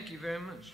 Thank you very much.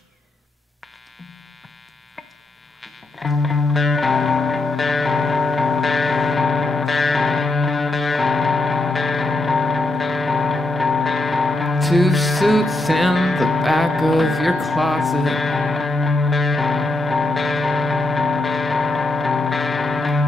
Two suits in the back of your closet.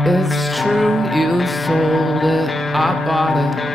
It's true, you sold it, I bought it.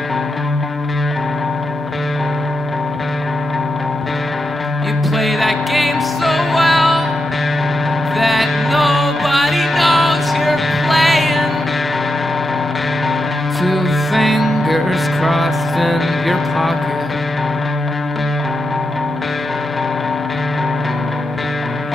Game so well that nobody knows you're playing. Two fingers crossed in your pocket.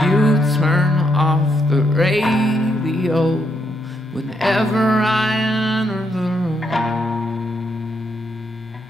You turn off the radio whenever I enter the room.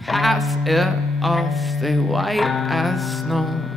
Pass it off, stay white as snow.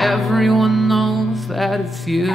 Everyone knows that it's you.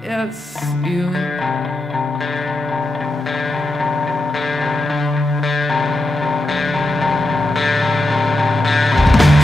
It's you.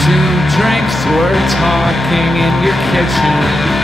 Two drinks were talking in your kitchen.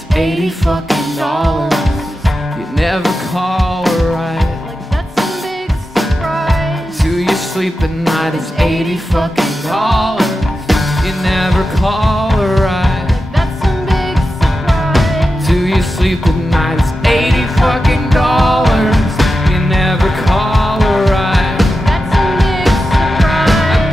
It's 80 fucking dollars. You never call or write. Like that's a big surprise. Do you sleep at night? It's 80 fucking dollars. You never call or write.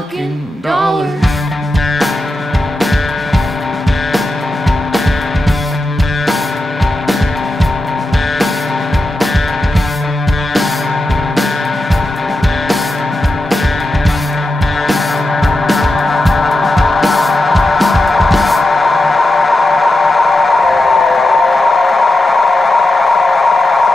80 fucking dollars.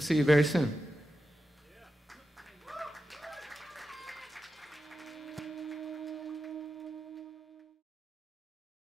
We'll see you very soon.